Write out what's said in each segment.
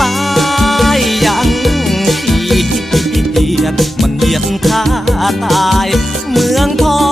ตายยังที่เขียดมันเหยียดข้าตาย เมืองทอง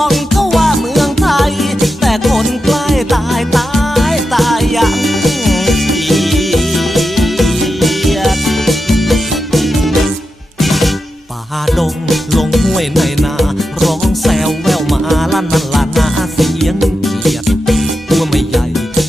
วมาลั่นนั่นละนาเสียงเขียดตัวไม่ใหญ่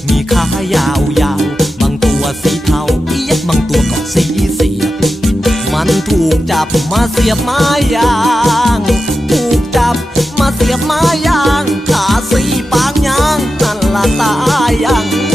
มีขายาวยาวบางตัวสีเทาเอียดบางตัวก็สีเสียดมันถูกจับมาเสียบไม้ยาง ถูกจับมาเสียบไม้ยางขาสีปางยางนั่นล่ะตายยังเ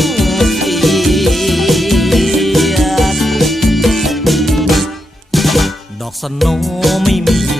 ขียดดอกสโนไม่มี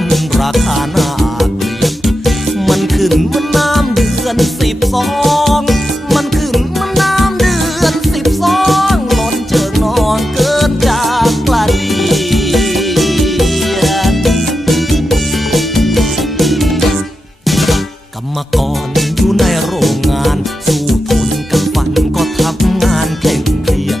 รรมกรอยู่ในโรงงาน สู้ทนกับฟันก็ทำงานเคร่งเครียด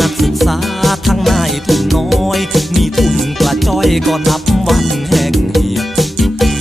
นักศึกษาทั้งนายทุนน้อย มีทุนกระจ้อยก็นับวันแห่งเหียด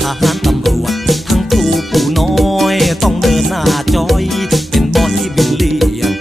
ทหารตำรวจทั้งครูผู้น้อย ต้องเดินหน้าจอย เป็นบอดี้บิลเลียน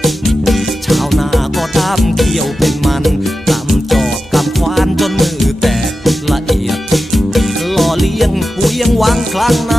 ชาวนาก็ดำเขียวเป็นมันกำจอบกำควานจนมือแตกละเอียดหล่อเลี้ยงเวียงวังคลังนา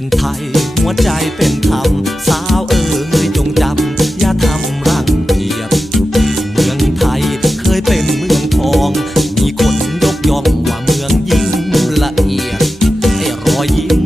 เป็นไทย หัวใจเป็นธรรมสาวเอ๋ยจงจำอย่าทำรังเกียจเมืองไทยเคยเป็นเมืองทอง มีคนยกย่องว่าเมืองยิ่งละเอียดให้รอยยิ้ม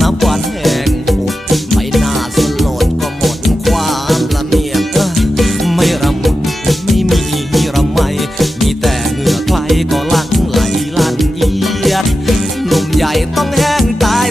น้ำหวานแห้งหดไม่น่าสลดก็หมดความละเมียดไม่ระมุนไม่มีระไมมีแต่เหงื่อใครก็ลังไหลลันเอียดหนุ่มใหญ่ต้องแห้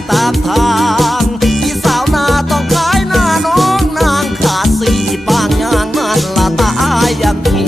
ตามทางที่สาวนาต้องขายหน้าน้องนางขาดสีปางยางมันละตายยังเขี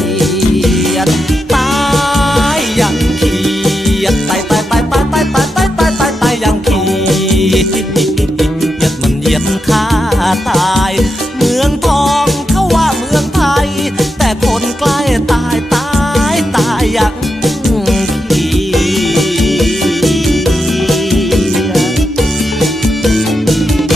ยดตายยังเขียดตายตายตายตายตายตายตายตายตายตายยังเขียดมันเหยียดขาตา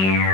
Yeah.